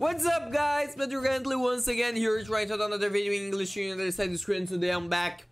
What's up guys, Pedro Guntly once again here trying to another video in English on the other side of the screen. Today I'm back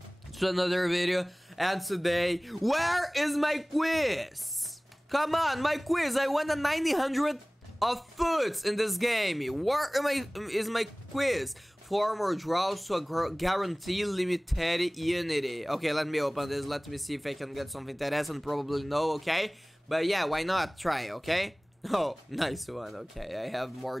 to another video and today, where is my quiz? Come on, my quiz, I won a 900 of foods in this game. Where am I, is my quiz? Four more draws to a guarantee limited unity. Okay, let me open this. Let me see if I can get something interesting. Probably no, okay? But yeah, why not try, okay? Oh, nice one. Okay, I have more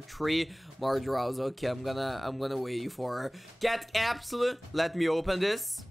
three more draws. Okay, I'm gonna I'm gonna wait for get absolute. Let me open this.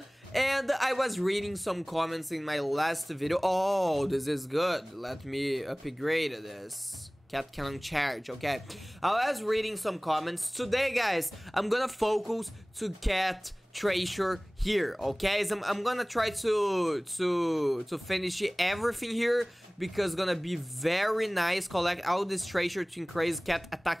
And I was reading some comments in my last video. Oh, this is good. Let me upgrade this. Cat cannon charge, okay. I was reading some comments. Today, guys, I'm gonna focus to get treasure here okay so I'm, I'm, gonna try to to to finish everything here because gonna be very nice collect all this treasure to increase cat attack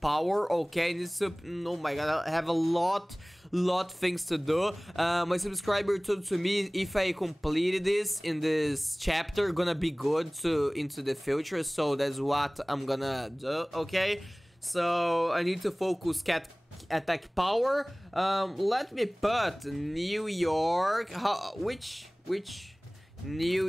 power okay? This oh my god I have a lot lot things to do. Uh, my subscriber told to me if I completed this in this chapter gonna be good to into the future so that's what I'm gonna do okay? So I need to focus cat attack power. Um, let me put New York how, which which New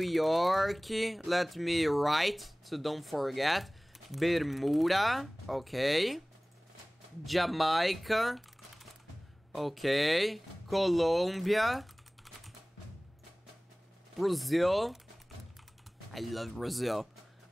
York. Let me write so don't forget. Bermuda. Okay. Jamaica. Okay. Colombia. Brazil. I love Brazil.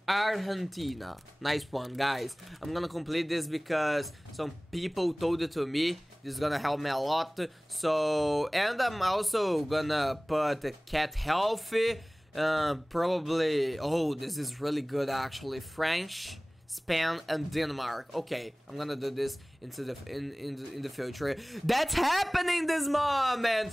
Argentina. Nice one, guys. I'm gonna complete this because some people told it to me this is gonna help me a lot. So, and I'm also gonna put cat healthy. Uh, probably, oh, this is really good actually. French, Spain, and Denmark. Okay, I'm gonna do this into the in in the, in the future. That's happening this moment.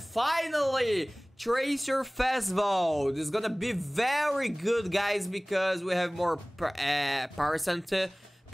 Finally, Treasure Festival. This is gonna be very good, guys, because we have more uh, percent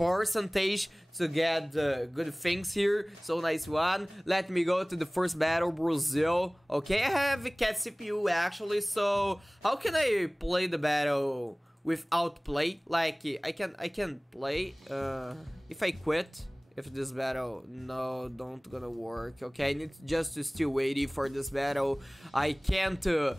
percentage to get uh, good things here. So nice one. Let me go to the first battle, Brazil. Okay, I have a cat CPU actually, so how can I play the battle without play? Like, I can I can play uh, if I quit. If this battle, no, don't gonna work, okay? I need just to still waiting for this battle. I can't uh,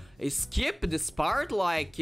skip this part, like,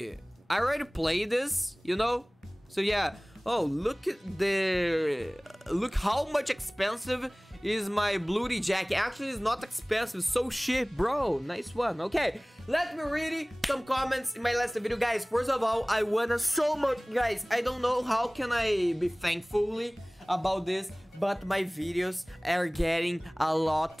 I already played this, you know? So yeah, Oh, look at the... Look how much expensive is my Bloody Jack. Actually, it's not expensive. So cheap, bro. Nice one. Okay, let me read some comments in my last video. Guys, first of all, I wanna so much... Guys, I don't know how can I be thankfully about this, but my videos are getting a lot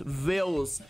views.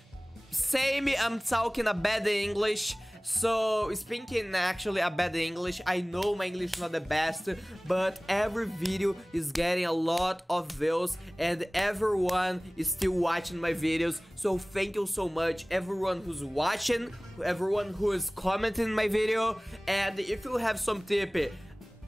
Same, I'm talking a bad English. So, speaking actually a bad English, I know my English is not the best, but every video is getting a lot of views and everyone is still watching my videos. So, thank you so much everyone who's watching, everyone who is commenting my video, and if you have some tip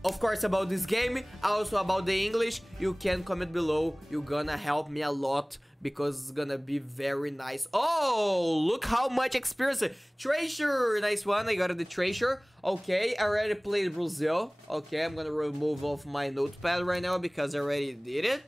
of course about this game also about the english you can comment below. You're gonna help me a lot because it's gonna be very nice. Oh, look how much experience. Treasure, nice one. I got the treasure. Okay, I already played Brazil. Okay, I'm gonna remove off my notepad right now because I already did it.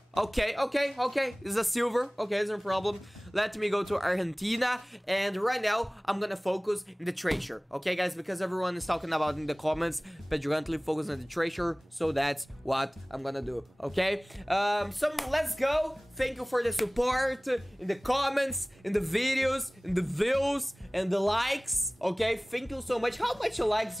Okay, okay, okay. It's a silver. Okay, it's no problem. Let me go to Argentina. And right now, I'm gonna focus in the treasure. Okay, guys? Because everyone is talking about in the comments. Pedro Guntly focus on the treasure. So that's what I'm gonna do. Okay? Um, so let's go. Thank you for the support in the comments, in the videos, in the views, and the likes. Okay? Thank you so much. How much likes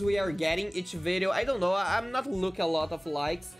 we are getting each video? I don't know. I'm not looking a lot of likes.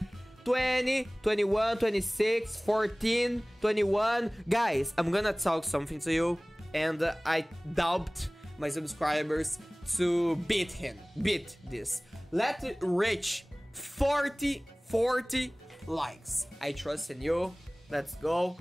20, 21, 26, 14, 21. Guys, I'm gonna talk something to you, and uh, I doubt my subscribers to beat him, beat this. Let it reach 40, 40 likes. I trust in you. Let's go.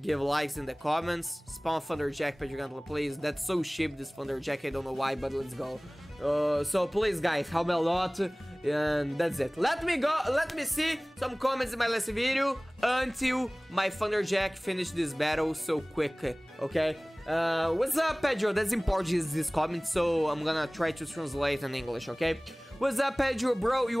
Give likes in the comments. Spawn Thunderjack, Pedro please. That's so cheap, this Thunderjack. I don't know why, but let's go. Uh, so please, guys, help me a lot and that's it let me go let me see some comments in my last video until my thunderjack finish this battle so quick okay uh, what's up pedro that's in portuguese this comment so i'm gonna try to translate in english okay What's up, Pedro, bro? You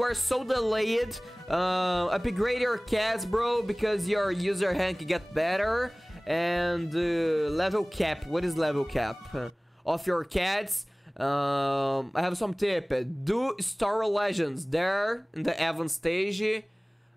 are so delayed. Uh, upgrade your cats, bro, because your user rank get better. And uh, level cap. What is level cap? Of your cats. Um, I have some tip. Do Star Legends there in the Evan stage.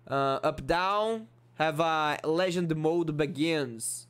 Uh, up, down. Have a legend mode begins.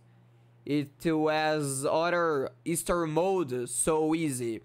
It has other Easter mode, so easy.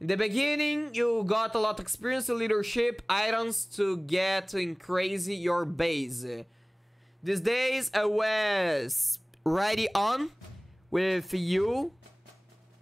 In the beginning, you got a lot of experience leadership items to get to increase your base. These days, I was ready on with you.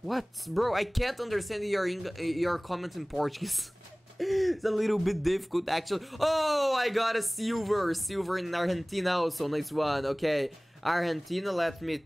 What? Bro, I can't understand your, your comment in Portuguese. it's a little bit difficult, actually. Oh, I got a silver. Silver in Argentina also. Nice one. Okay. Argentina, let me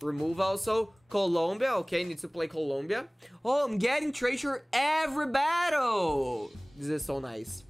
remove also. Colombia, okay, need to play Colombia. Oh, I'm getting treasure every battle. This is so nice.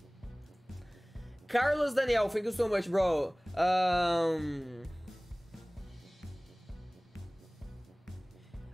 Carlos Daniel, thank you so much, bro. Um,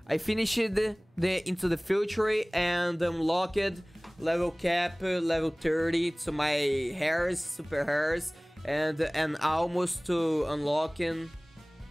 I finished the, Into the Future and um, unlocked level cap, level 30 to my hairs, super hairs, and and almost to unlocking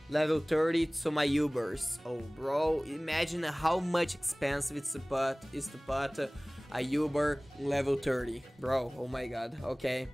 level 30 to my Ubers. Oh, bro, imagine how much expensive it's put, is to put a Uber level 30. Bro, oh my god, okay.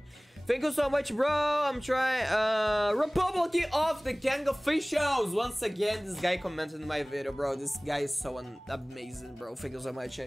Thank you so much, bro. I'm trying. Uh, Republic of the Gang Officials. Once again, this guy commented my video, bro. This guy is so amazing, bro. Thank you so much.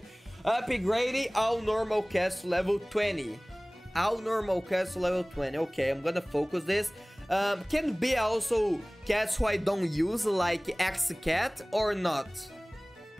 Upgrading all normal cast level 20. All normal cast level 20. Okay, I'm gonna focus this. Um, can be also cats who I don't use, like X-Cat, or not.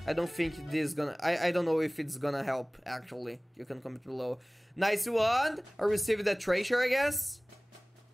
I don't think this gonna... I, I don't know if it's gonna help, actually. You can comment below. Nice one. I received a treasure, I guess.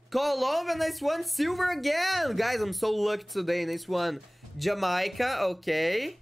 Colombia, nice one. Silver again. Guys, I'm so lucky today. Nice one. Jamaica, okay.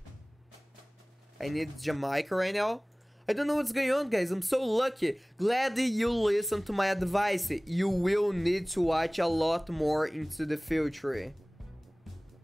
I need Jamaica right now. I don't know what's going on, guys. I'm so lucky. Glad you listened to my advice. You will need to watch a lot more into the future.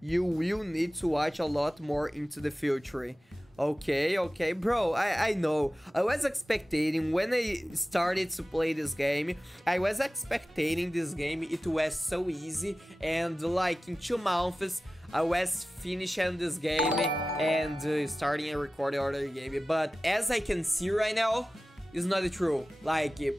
You will need to watch a lot more into the future. Okay, okay, bro, I, I know. I was expecting, when I started to play this game, I was expecting this game, it was so easy, and like in two months, I was finishing this game and uh, starting a recording other game. But as I can see right now, it's not true. Like,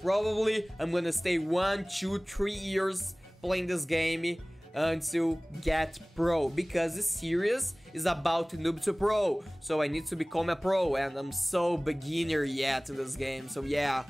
probably I'm gonna stay one, two, three years playing this game until get pro because it's series is about noob to pro. So I need to become a pro and I'm so beginner yet in this game so yeah.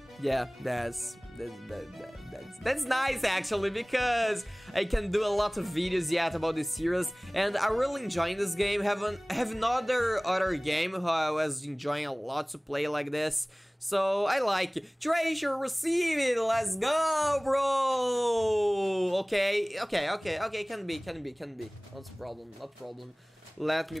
Yeah that's that, that, that, that's, that's nice actually because I can do a lot of videos yet about this series and I really enjoying this game. Have an, have another other game who I was enjoying a lot to play like this so I like it. Treasure, receive it. Let's go, bro. Okay, okay, okay, okay. Can be, can be, can be. Not problem, not problem. Let me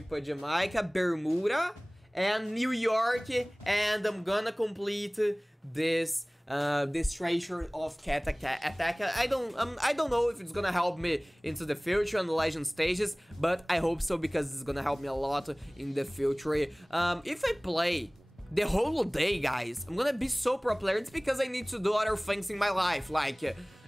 put Jamaica, Bermuda, and New York, and I'm gonna complete this uh, this treasure of cat attack. I don't um, I don't know if it's gonna help me into the future and the legend stages, but I hope so because it's gonna help me a lot in the future. Um, if I play the whole day, guys, I'm gonna be so pro player. It's because I need to do other things in my life, like. Uh,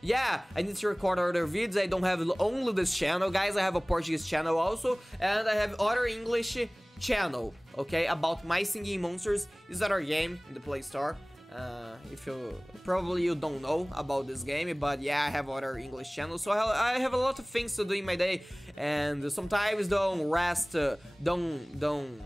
yeah, I need to record other videos. I don't have only this channel, guys. I have a Portuguese channel also, and I have other English channel, okay, about my singing monsters. Is that our game in the Play Store? Uh, if you probably you don't know about this game but yeah I have other English channels so I have a lot of things to do in my day and sometimes don't rest uh, don't don't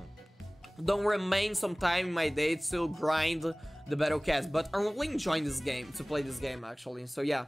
don't remain some time in my day to grind the battle cats but I'm really enjoying this game to play this game actually so yeah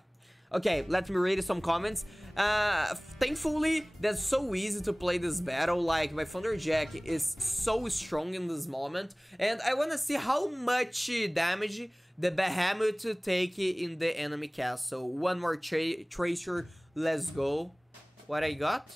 Okay, let me read some comments. Uh, thankfully, that's so easy to play this battle. Like, my Thunderjack is so strong in this moment. And I want to see how much damage the Behemoth take in the enemy castle. One more tra Tracer. Let's go. What I got?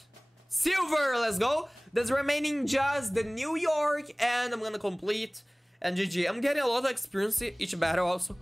Silver! Let's go! That's remaining just the New York. And I'm gonna complete. And GG. I'm getting a lot of experience each battle also.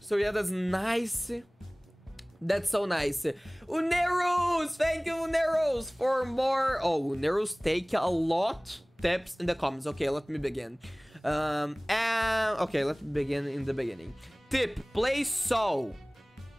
So yeah, that's nice. That's so nice. Uneros! Thank you, Uneros, for more... Oh, Uneros take a lot tips in the comments. Okay, let me begin. Um, and okay, let's begin in the beginning. Tip: Play Soul,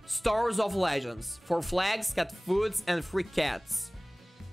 Stars of Legends for flags, cat foods, and free cats.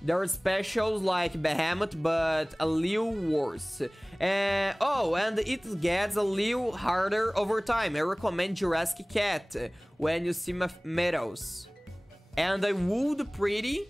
There are specials like Behemoth, but a little worse. Uh, oh, and it gets a little harder over time. I recommend Jurassic Cat when you see my medals. And I would pretty...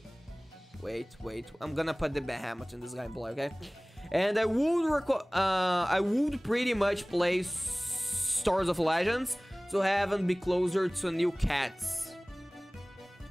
Wait, wait. I'm gonna put the Behemoth in this gameplay, okay? And I would uh, I would pretty much play Stars of Legends to have and be closer to new cats.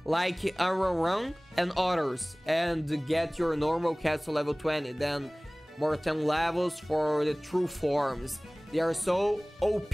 Like Ararang and others. And get your normal cats to level 20. Then more 10 levels for the true forms. They are so OP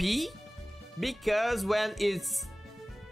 because when it's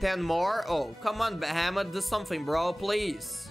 10 more... Oh, come on, Behemoth, do something, bro, please.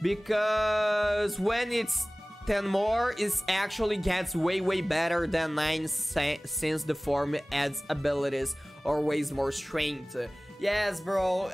Because when it's 10 more, it actually gets way, way better than 9 since the form adds abilities or ways more strength. Yes, bro. Uh,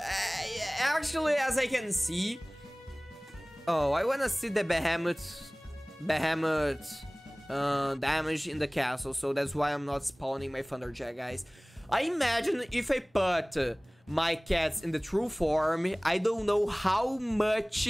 actually, as I can see, Oh, I wanna see the behemoth, behemoth uh, damage in the castle, so that's why I'm not spawning my Thunderjack, guys. I imagine if I put my cats in the true form, I don't know how much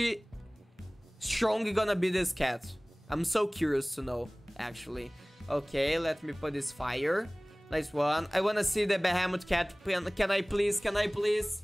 strong gonna be this cat. I'm so curious to know, actually. Okay, let me put this fire. Nice one. I wanna see the Behemoth cat. Can I please? Can I please?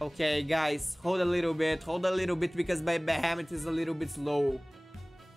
Okay, guys, hold a little bit. Hold a little bit because my Behemoth is a little bit slow.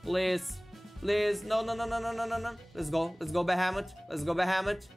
Please. Please. No, no, no, no, no, no, no, no. Let's go. Let's go, Behemoth. Let's go, Behemoth.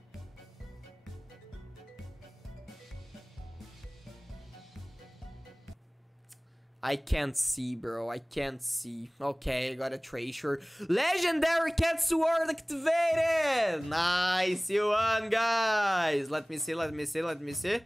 I can't see, bro. I can't see. Okay, I got a treasure. Legendary Cat Sword activated! Nice, you won, guys! Let me see, let me see, let me see.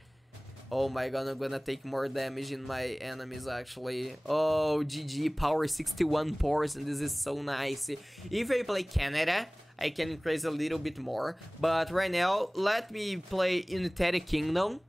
Oh my god, I'm gonna take more damage in my enemies actually. Oh, GG, power 61 and this is so nice. If I play Canada, I can increase a little bit more. But right now, let me play United Kingdom.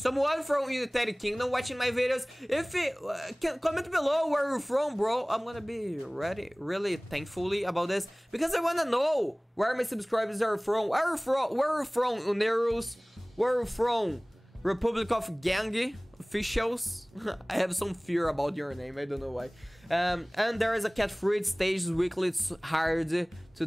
Someone from United Kingdom watching my videos, if it, uh, can comment below where you're from, bro. I'm gonna be ready, really thankfully about this because I wanna know where my subscribers are from. Where are you from? Where are you from, Uneros? Where are you from? Republic of Gang officials. I have some fear about your name, I don't know why. Um, and there is a cat fruit stage weekly it's hard to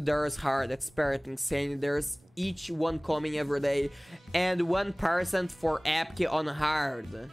there's hard expert insane there's each one coming every day and 1% for epic on hard.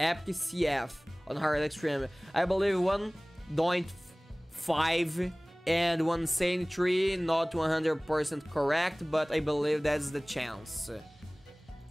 Epic cf on hard extreme. I believe 1.5 and 1 sane tree not 100% correct but i believe that's the chance.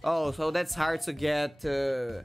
Oh, so that's hard to get uh,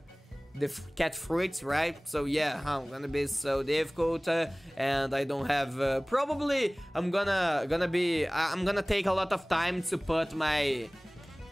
the cat fruits, right? So yeah, I'm gonna be so difficult, uh, and I don't have. Uh, probably, I'm gonna gonna be. I'm gonna take a lot of time to put my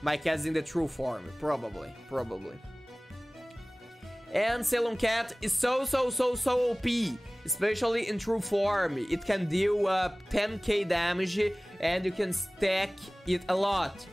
my cats in the true form. Probably, probably. And Ceylon Cat is so so so so OP, especially in true form. It can deal uh, 10k damage, and you can stack it a lot.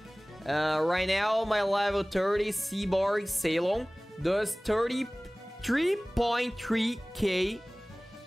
Uh, right now, my level 30 Seaborg Ceylon does 33.3k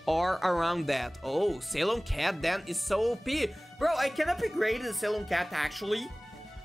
or around that. Oh, Ceylon Cat then is so OP. Bro, I can upgrade the Ceylon Cat actually.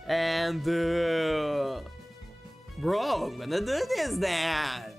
And, uh, bro, I'm gonna do this then.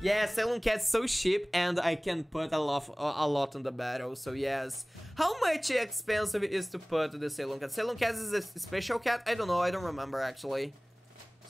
Yeah, Ceylon Cat's so cheap and I can put a lot, a lot on the battle, so yes. How much expensive is to put the Ceylon cat? Ceylon cat is a special cat? I don't know, I don't remember actually.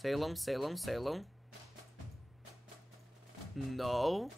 Ceylon, Ceylon, Ceylon. No.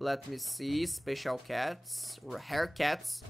Let me see. Special cats. Hair cats.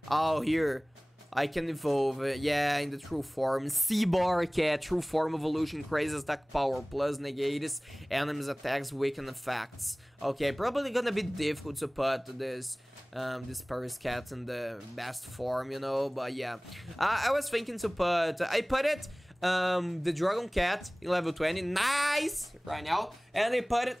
Oh, here. I can evolve. Yeah, in the true form. Seabar cat. True form evolution. Crazy attack power. Plus negates enemies attacks. Weaken effects. Okay, probably gonna be difficult to put this um, this Paris cat in the best form, you know, but yeah. I, I was thinking to put, I put it, um, the Dragon Cat in level 20, nice, right now, and I put it,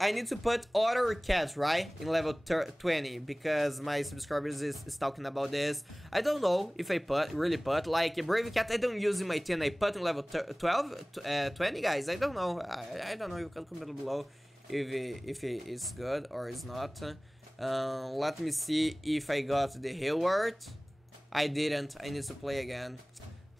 I need to put other cats, right, in level 20, because my subscribers is, is, talking about this. I don't know if I put, really put, like, a Brave Cat, I don't use in my team, I put in level 12, uh, 20, guys, I don't know, I, I don't know, you can comment below if if it is good or is not. Uh, let me see if I got the reward. I didn't. I need to play again.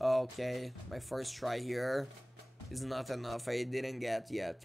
Okay, my first try here is not enough. I didn't get yet.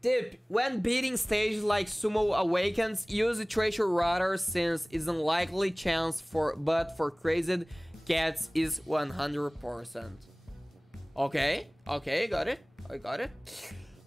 Tip, when beating stages like Sumo Awakens, use the Treasure Radar since it's unlikely chance for but for crazed cats is 100%. Okay, okay, got it. I got it.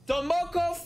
Tomoko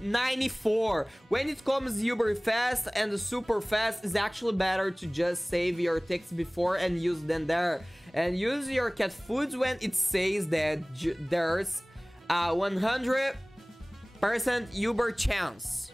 4694. When it comes uber fast and super fast, it's actually better to just save your ticks before and use them there. And use your cat foods when it says that there's a 100% uber chance.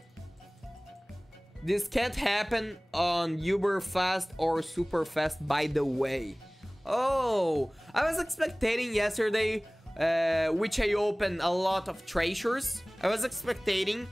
This can't happen on uber fast or super fast by the way. Oh, I was expecting yesterday uh, which I opened a lot of treasures. I was expecting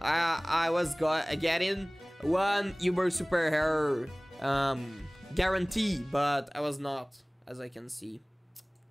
uh, I was getting one Uber Super Hair um, guarantee, but I was not, as I can see.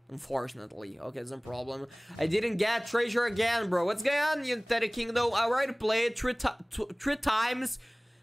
Unfortunately. Okay, it's no problem. I didn't get treasure again, bro. What's going on, United Kingdom? I already played three, three times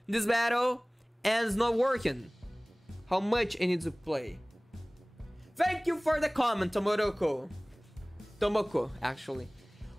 this battle, and it's not working. How much I need to play? Thank you for the comment, Tomoroko. Tomoko, actually.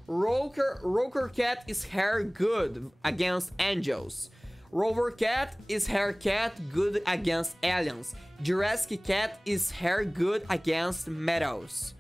Roker, Roker Cat is hair good against angels. Rover Cat is hair cat good against aliens. Jurassic Cat is hair good against metals.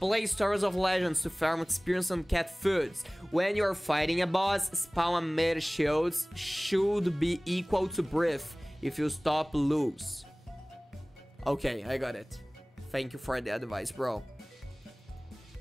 Play Stories of Legends to farm experience on cat foods. When you're fighting a boss, spawn meta shields should be equal to breath. If you stop, lose. Okay, I got it. Thank you for the advice, bro.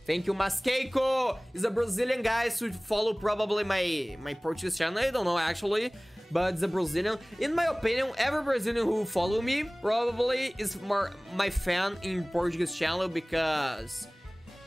Thank you, Maskeiko! He's a Brazilian guy, so follow probably my, my Portuguese channel. I don't know, actually. But the Brazilian. In my opinion, every Brazilian who follow me probably is more my fan in Portuguese channel because...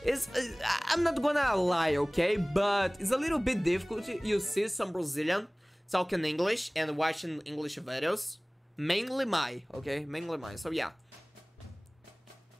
It's, uh, I'm not gonna lie, okay? But it's a little bit difficult. You see some Brazilian talking English and watching English videos. Mainly my, okay? Mainly my. So yeah.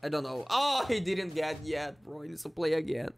I don't know. Oh, he didn't get yet, bro. He needs to play again.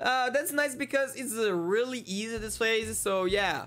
Uh, that's nice because it's uh, really easy this phase. So yeah,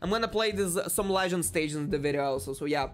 I'm gonna play this uh, some legend stages in the video also. So yeah,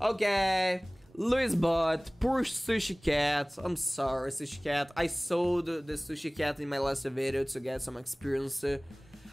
okay. Louis Bot, poor Sushi Cat. I'm sorry, Sushi Cat. I sold the Sushi Cat in my last video to get some experience.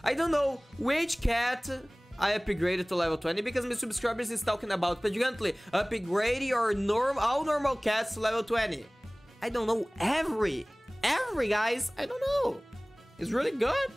I don't know which cat I upgraded to level 20 because my subscribers is talking about Pedgantly. Upgrade your norm all normal cats to level 20. I don't know every, every guys. I don't know. It's really good.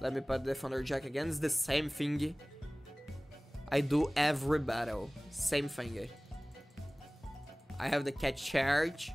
Let me put the Thunderjack again. It's the same thing. I do every battle. Same thing. I have the catch charge.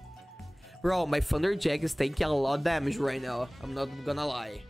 Bro, my Thunderjack is taking a lot of damage right now. I'm not gonna lie.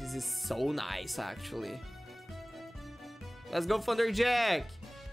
This is so nice, actually. Let's go, Thunderjack!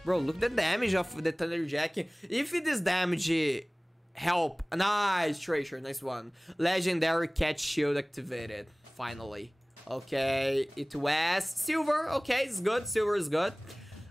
Bro, look the damage of the Thunderjack. If this damage help, nice Treasure, nice one. Legendary Cat Shield activated, finally. Okay, it was silver. Okay, it's good. Silver is good.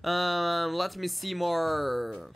Um, let me see more.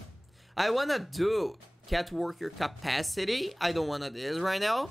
I wanna do cat worker capacity. I don't wanna this right now.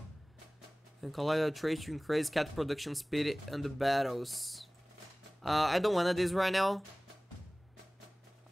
And collect a trait to increase cat production speed in the battles. Uh, I don't wanna this right now.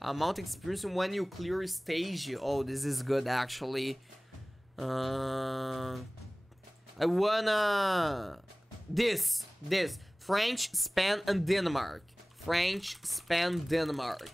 Amount experience when you clear stage. Oh, this is good actually. Uh, I wanna... This, this. French, Spain, and Denmark. French, Spain, Denmark.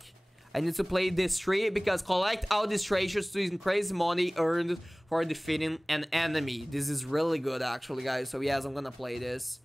I need to play this tree because collect all these treasures to increase money earned for defeating an enemy. This is really good actually, guys. So yes, I'm gonna play this.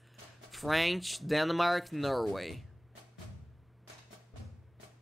French, Denmark, Norway.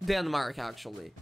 Denmark, actually.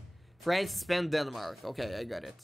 France, Spain, Denmark. Okay, I got it.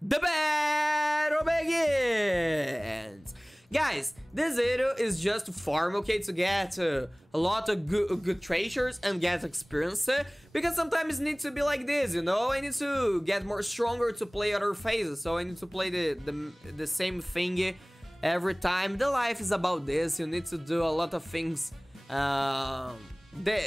The battle begins! Guys, this video is just to farm, okay, to get uh, a lot of good, good treasures and get experience, uh, because sometimes it needs to be like this, you know? I need to get more stronger to play other phases, so I need to play the, the, the same thing every time. The life is about this, you need to do a lot of things um, the,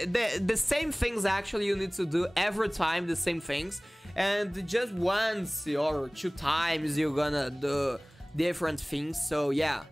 the, the same things actually you need to do every time the same things. And just once or two times you're gonna do different things. So yeah.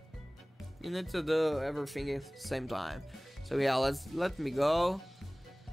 You need to do everything at the same time. So yeah let's let me go.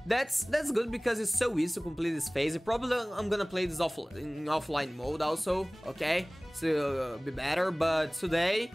That's that's good because it's so easy to complete this phase. Probably I'm gonna play this off in offline mode also, okay? To uh, be better, but today...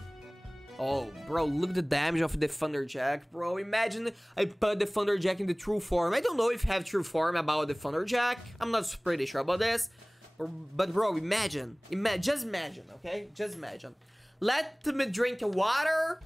Oh, bro, look at the damage of the Thunderjack, bro. Imagine I put the Thunderjack in the true form. I don't know if I have true form about the Thunderjack. I'm not pretty sure about this. But, bro, imagine. Ima just imagine, okay? Just imagine. Let me drink water.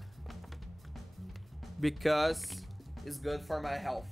Because it's good for my health.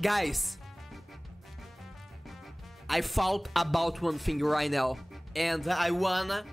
Guys, I thought about one thing right now, and I wanna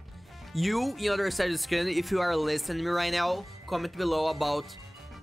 you in other side of the screen, if you are listening me right now, comment below about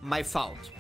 my fault.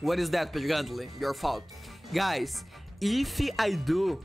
What is that, Pedro Your fault. Guys, if I do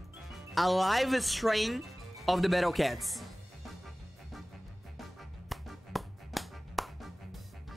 a live stream of the Battle Cats,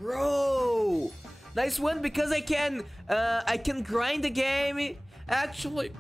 Bro! Nice one because I can uh, I can grind the game. Actually,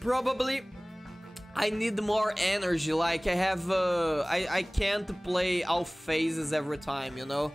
probably I need more energy. Like I have uh, I I can't play all phases every time. You know.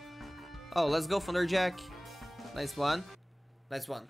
Oh, let's go Thunderjack. Nice one. Nice one.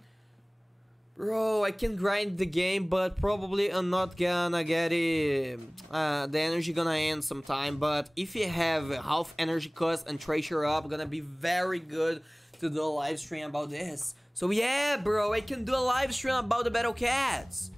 Bro, I can grind the game, but probably I'm not gonna get it. Uh, the energy gonna end sometime, but if you have half energy cost and treasure up, gonna be very good to do a live stream about this. So yeah, bro, I can do a live stream about the Battle Cats.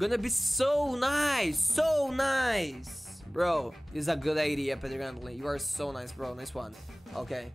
Gonna be so nice, so nice. Bro, it's a good idea, Pedro You are so nice, bro. Nice one. Okay.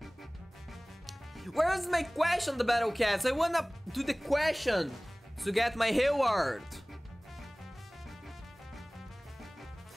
Where's my question, the Battle Cats? I wanna do the question to get my reward.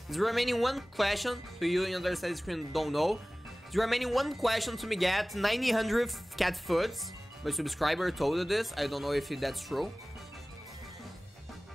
There's remaining one question to you on the other side the screen don't know. There's remaining one question to me get 900 cat foods. My subscriber told you this. I don't know if that's true.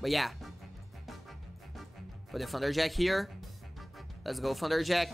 But yeah. Put the Thunderjack here. Let's go Thunderjack.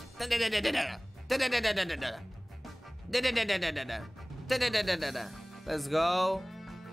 Let's go.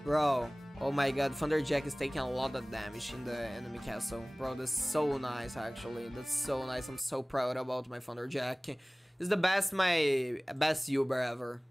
Bro. Oh my god, Thunderjack is taking a lot of damage in the enemy castle. Bro, that's so nice actually. That's so nice. I'm so proud about my Thunderjack. It's the best my best Uber ever.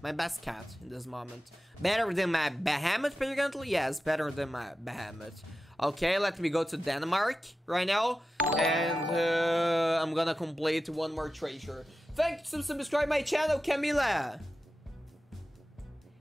My best cat in this moment. Better than my Bahamut, apparently? Yes, better than my Bahamut. Okay, let me go to Denmark right now. And uh, I'm gonna complete one more treasure. Thanks for subscribe my channel, Camila.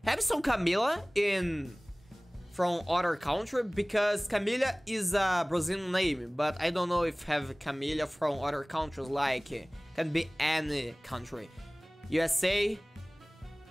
Have some Camila in from other country because Camila is a Brazilian name, but I don't know if have Camila from other countries like can be any country. USA,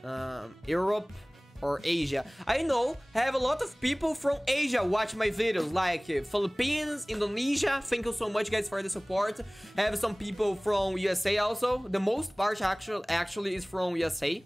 um, Europe, or Asia. I know have a lot of people from Asia watch my videos like Philippines, Indonesia. Thank you so much guys for the support. Have some people from USA also. The most part actually actually is from USA.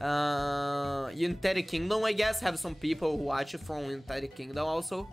Uh, United Kingdom, I guess, have some people who watch from United Kingdom also.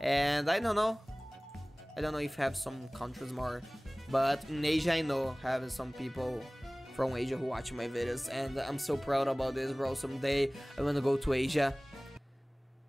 And I don't know. I don't know if have some countries more. But in Asia, I know have some people from Asia who watch my videos. And I'm so proud about this, bro. Someday I want to go to Asia.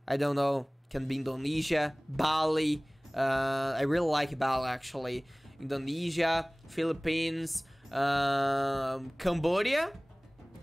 I don't know. Can be Indonesia, Bali. Uh, I really like Bali, actually. Indonesia, Philippines, um, Cambodia.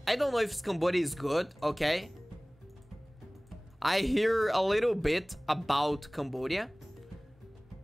I don't know if Cambodia is good, okay? I hear a little bit about Cambodia.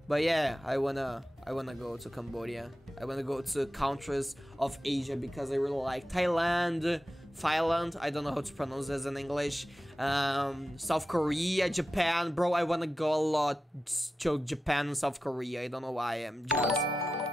But yeah, I wanna I wanna go to Cambodia. I wanna go to countries of Asia because I really like Thailand, Thailand, I don't know how to pronounce this in English. Um, South Korea, Japan, bro, I wanna go a lot to Japan and South Korea. I don't know why I'm just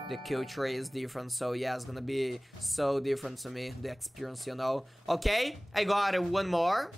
the culture is different so yeah it's gonna be so different to me the experience you know. Okay i got it one more.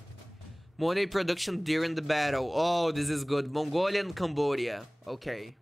Money production during the battle. Oh this is good. Mongolian cambodia. Okay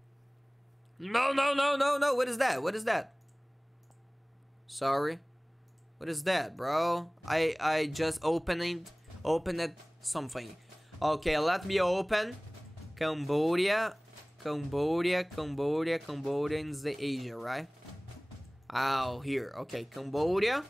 no no no no no what is that what is that sorry what is that bro i i just opening opened something okay let me open cambodia Cambodia, Cambodia, Cambodia is the Asia, right? Oh, here. Okay, Cambodia.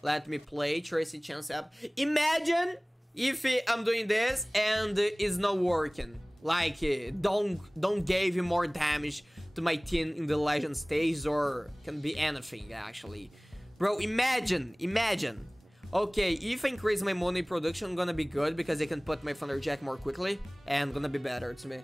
Let me play Tracy Chance app. Imagine if I'm doing this and it's not working. Like, don't don't give me more damage to my team in the legend stage or can be anything, actually. Bro, imagine, imagine. Okay, if I increase my money production, gonna be good because I can put my Thunderjack more quickly and gonna be better to me.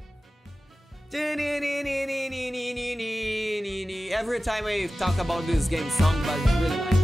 Every time I talk about this game song, but really nice.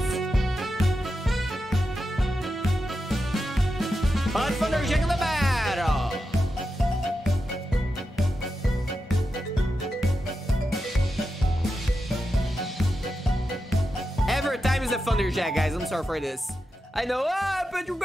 Hot Thunderjack in the battle! Is a Thunderjack, guys. I'm sorry for this. I know, ah, but you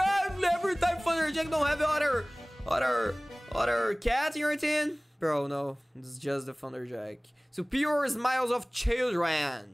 every time Thunderjack don't have other, other, other cat in your team. Bro, no, it's just the Thunderjack. Superior Smiles of Children.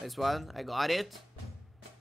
Nice one, I got it.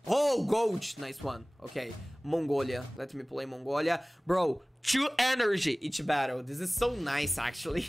Oh, Gold, nice one. Okay, Mongolia. Let me play Mongolia. Bro, two energy each battle. This is so nice, actually.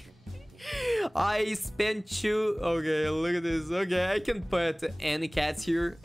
I spent two... Okay, look at this. Okay, I can put any cats here.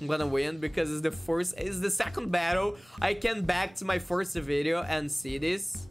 I'm gonna win because it's the first... It's the second battle. I can back to my first video and see this.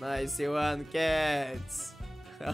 Nice one, cats.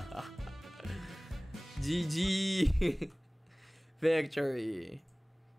GG. Victory.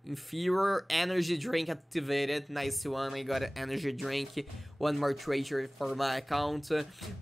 Inferior energy drink activated. Nice one. I got an energy drink. One more treasure for my account.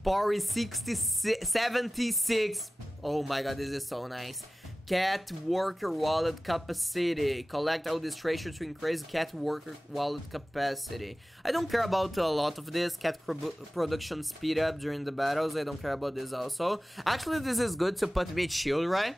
Power is 60, 76. Oh my god, this is so nice. Cat worker wallet capacity. Collect all these treasures to increase cat worker wallet capacity. I don't care about a lot of this. Cat pro production speed up during the battles. I don't care about this also. Actually, this is good to put me shield, right?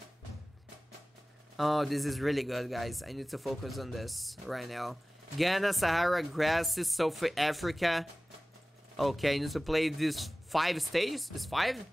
Oh, this is really good, guys. I need to focus on this right now. Ghana, Sahara, grasses, South Africa. Okay, I need to play these five stages. Is five?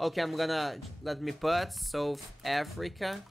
Okay, I'm gonna let me put South Africa.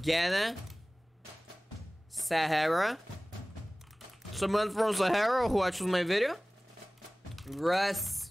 Ghana. Sahara. Someone from Sahara who watches my video. Russ.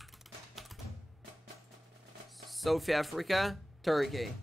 South Africa. Turkey.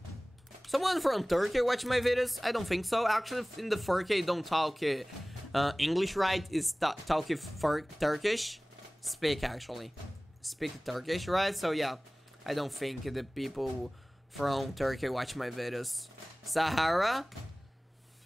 Someone from Turkey watch my videos? I don't think so. Actually, in the 4K, don't talk uh, English right. Is talk Turkish speak actually speak Turkish, right? So yeah, I don't think the people from Turkey watch my videos. Sahara?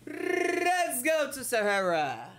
Let's go to Sahara!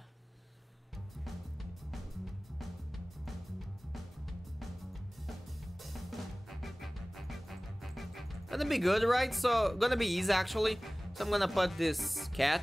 Gonna be good, right? So, gonna be easy actually. So I'm gonna put this cat.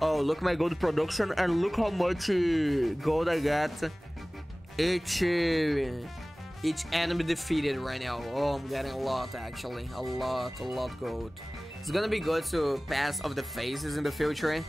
Oh, look my gold production and look how much gold I got each each enemy defeated right now. Oh, I'm getting a lot actually, a lot, a lot gold. It's gonna be good to pass of the phases in the future.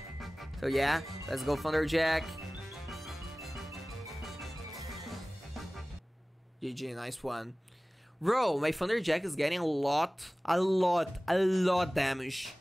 So yeah, let's go Thunderjack. GG, nice one. Bro, my Thunderjack is getting a lot, a lot, a lot damage.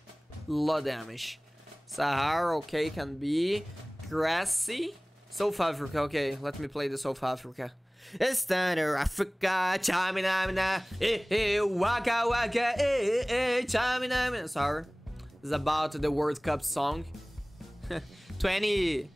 Lot damage. Sahara, okay, can be. Grassy. South Africa, okay, let me play the South Africa. It's Thunder Africa, Tsamina, eh, eh, waka waka, eh, eh, Tsamina. Sorry, it's about the World Cup song. 20,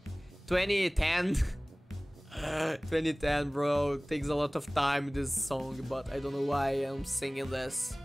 2010. 2010, bro. Takes a lot of time this song, but I don't know why I'm singing this.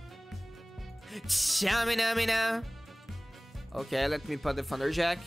Tsamina. Okay, let me put the Thunderjack.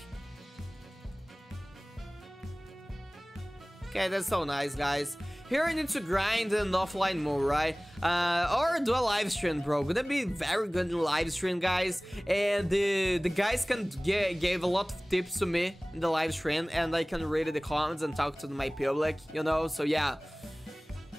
Okay, that's so nice, guys. Here I need to grind an offline mode, right? Uh, or do a live stream, bro. Gonna be very good in live stream, guys. And the the guys can gave a lot of tips to me in the live stream, and I can read the comments and talk to my public, you know. So yeah,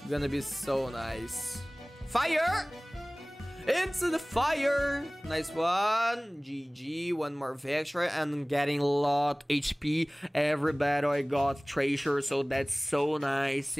gonna be so nice. Fire! Into the fire! Nice one. GG. One more victory. And getting a lot HP. Every battle I got treasure. So that's so nice.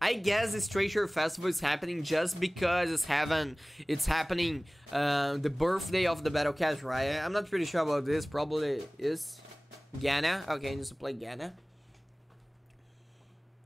I guess this treasure festival is happening just because it's having it's happening uh, the birthday of the battle cat, right? I'm not pretty sure about this. Probably is Ghana. Okay, needs to play Ghana.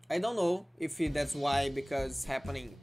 I don't know if that's why because it's happening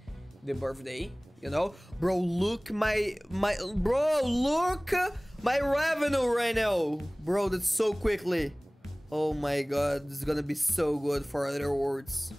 the birthday you know? Bro look my my bro look my revenue right now. Bro that's so quickly. Oh my god this is gonna be so good for other words.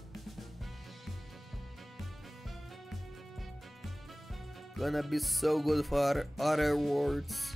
Gonna be so good for other words.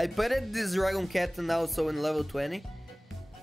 I put this dragon cat now so in level 20.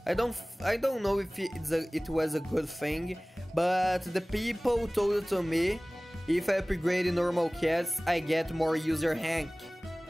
I don't I don't know if it's a, it was a good thing, but the people told to me if I upgrade normal cats, I get more user rank.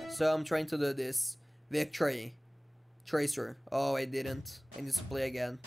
So I'm trying to do this. Victory. Tracer. Oh, I didn't. I need to play again.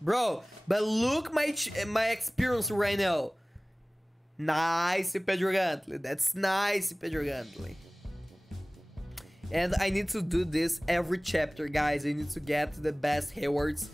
Bro, but look my my experience right now. Nice, Pedro Guntly. That's nice, Pedro Guntly. And I need to do this every chapter, guys. I need to get the best rewards.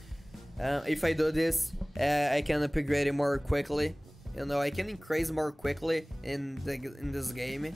Uh, if I do this, uh, I can upgrade it more quickly. You know, I can increase more quickly in the in this game.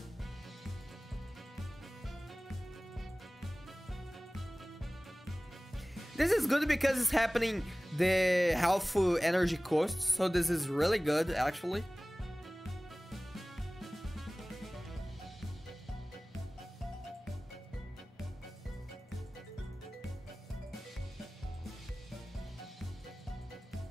This is good because it's happening the health energy cost, so this is really good actually.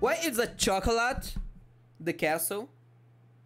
Why is a chocolate? The castle?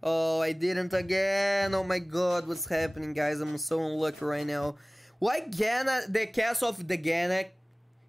Oh, I didn't again. Oh my god, what's happening, guys? I'm so unlucky right now. Why Gana, the castle of the Ganak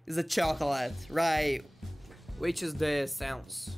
is a chocolate, right? Which is the sounds.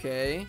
Okay.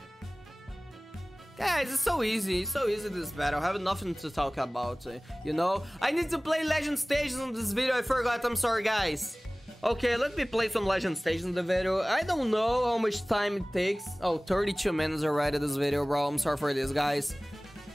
Guys, it's so easy, it's so easy this battle, I have nothing to talk about, uh, you know? I need to play Legend Stages in this video, I forgot, I'm sorry guys. Okay, let me play some Legend Stages in the video. I don't know how much time it takes. Oh, 32 minutes already this video, bro, I'm sorry for this, guys.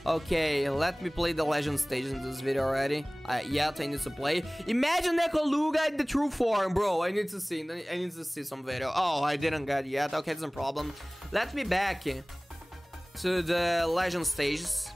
Okay, let me play the legend stage in this video already. Uh, yet I need to play. Imagine Ekoluga in the true form, bro. I need to see. I need to see some video. Oh, I didn't get yet. Okay, it's no problem. Let me back to the legend stages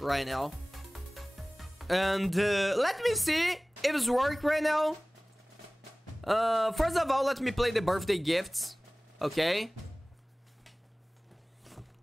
right now. And uh, let me see if it's work right now. Uh, first of all, let me play the birthday gifts. Okay.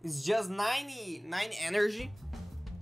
It's just 99 energy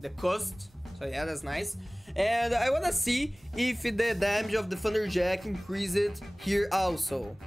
the cost. So yeah, that's nice. And I wanna see if the damage of the Thunderjack increased here also.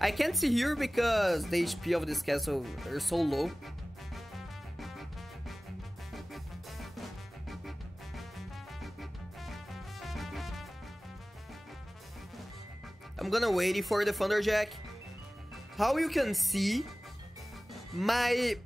I can't see here because the HP of this castle are so low. I'm gonna wait for the Thunderjack. How you can see, my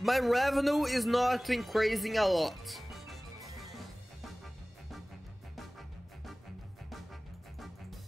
my revenue is not increasing a lot.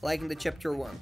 Like in the chapter 1.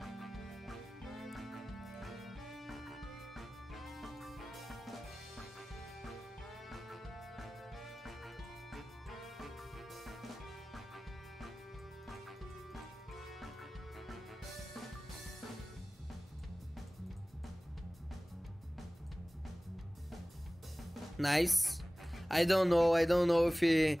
Nice. I don't know. I don't know if he,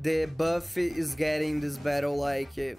the buff is getting this battle like...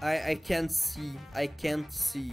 I, I can't see. I can't see.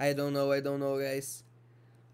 I don't know. I don't know, guys.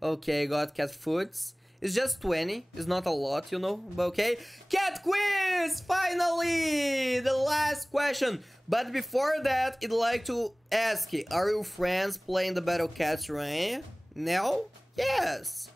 Okay, got cat foods. It's just 20. It's not a lot, you know. But okay. Cat quiz! Finally! The last question. But before that, I'd like to ask, are you friends playing the Battle Cats right now? Yes.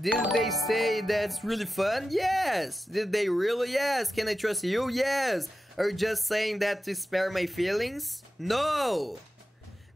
Did they say that's really fun? Yes. Did they really? Yes. Can I trust you? Yes. Or just saying that to spare my feelings? No.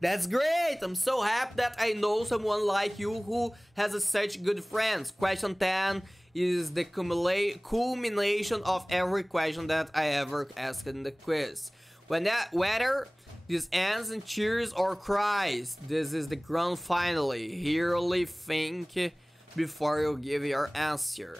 That's great. I'm so happy that I know someone like you who has such good friends. Question 10. is the culmination of every question that I ever asked in the quiz. When that, whether this ends in cheers or cries, this is the grand finale. Really think before you give your answer.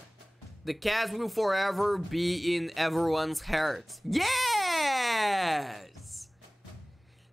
The cat will forever be in everyone's hearts. Yes!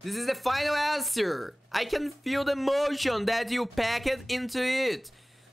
This is the final answer. I can feel the emotion that you packed into it.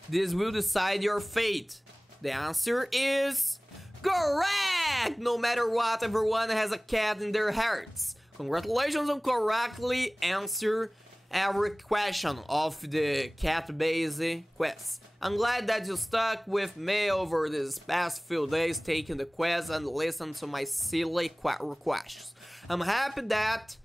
This will decide your fate. The answer is correct! No matter what, everyone has a cat in their hearts. Congratulations on correctly answer every question of the cat base quest. I'm glad that you stuck with me over these past few days taking the quest and listened to my silly requests. I'm happy that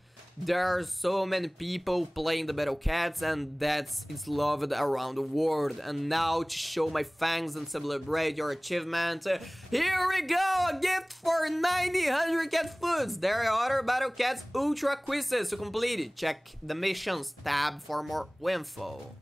there are so many people playing the Battle Cats and that's it's loved around the world. And now to show my thanks and celebrate your achievement, here we go! A gift for 900 cat foods! There are other Battle Cats Ultra quizzes to complete it. Check the missions tab for more info.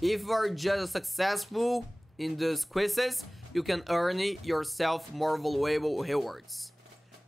If you are just successful in these quizzes, you can earn yourself more valuable rewards.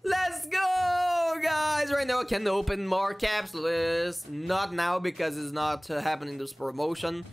Let's go, guys! Right now I can open more capsules. Not now because it's not uh, happening this promotion.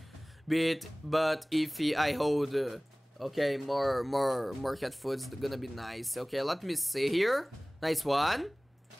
But, but if I hold... Uh, okay, more, more, more cat food's gonna be nice. Okay, let me see here. Nice one.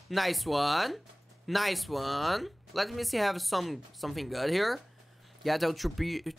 Nice one. Nice one. Let me see have some something good here. Get a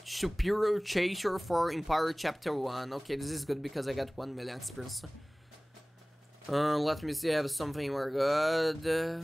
superior chaser for Empire Chapter 1. Okay, this is good because I got 1 million experience. Uh, let me see, I have something more good.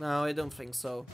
No, I don't think so.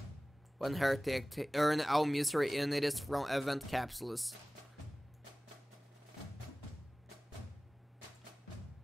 One heretic, earn all mystery in it is from event capsules.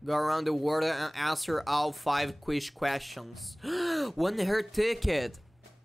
Go around the world and answer all five quiz questions. One her ticket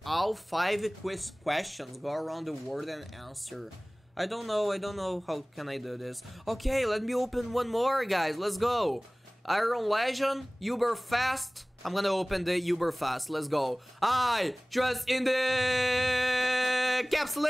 all five quiz questions, go around the world and answer. I don't know, I don't know how can I do this. Okay, let me open one more, guys, let's go. Iron Legion, Uber Fast. I'm gonna open the Uberfest, let's go. I trust in the capsule.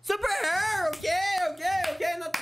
Super hair, okay, okay, okay, not,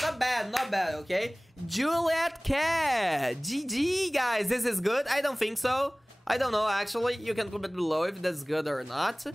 not bad, not bad, okay. Juliet Cat, GG, guys, this is good, I don't think so. I don't know, actually. You can comment below if that's good or not.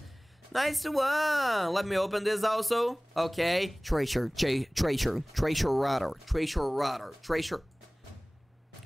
Nice one! Let me open this also. Okay. Tracer, Tracer, Treasure Radar, Treasure Radar, Tracer.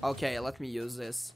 Okay, let me use this.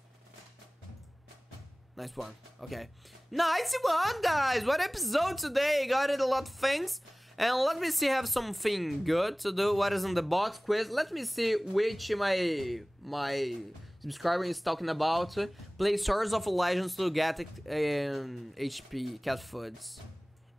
Nice one. Okay. Nice one, guys! What episode today? Got it a lot of things. And let me see, have something good to do. What is in the box quiz? Let me see which my my subscriber is talking about. Play Stars of Legends to get um, HP cat foods.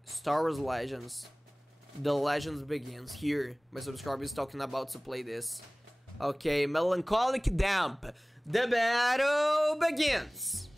Star Wars Legends. The Legends begins here. My subscriber is talking about to play this. Okay, Melancholic Damp. The battle begins.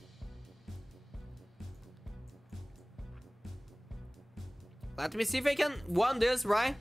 Let me see if I can win this, right?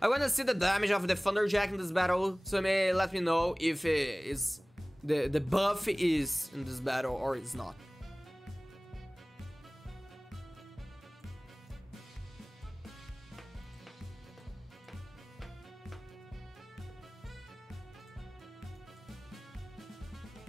I want to see the damage of the Thunderjack in this battle, so may let me know if it is the, the buff is in this battle or it's not.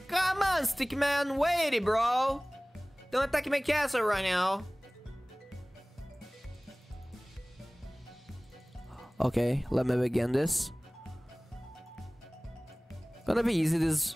Come on, Stickman, wait bro! Don't attack my castle right now. Okay, let me begin this. Gonna be easy this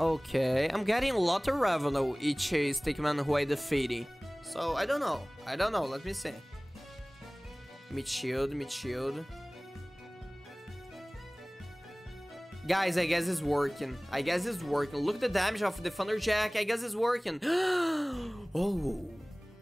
Okay, I'm getting a lot of revenue each stickman who I defeating. So, I don't know. I don't know, let me see. Mid shield, mid shield. Guys, I guess it's working. I guess it's working. Look at the damage of the Thunderjack. I guess it's working. oh.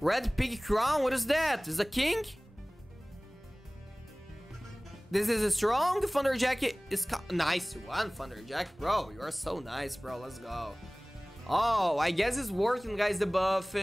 Red Pig Crown, what is that? Is a king? This is a strong Thunder Thunderjack. Is nice one, Thunderjack. Bro, you are so nice, bro. Let's go. Oh, I guess it's working, guys, the buff.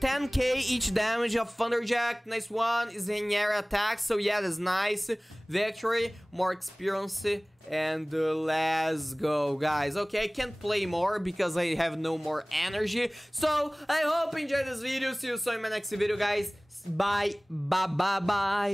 10k each damage of Thunderjack. Nice one. Is in air attack. So yeah, that's nice. Victory, more experience. And uh, let's go, guys. Okay, I can't play more because I have no more energy. So I hope you enjoyed this video. See you soon in my next video, guys. Bye. Bye, bye, bye.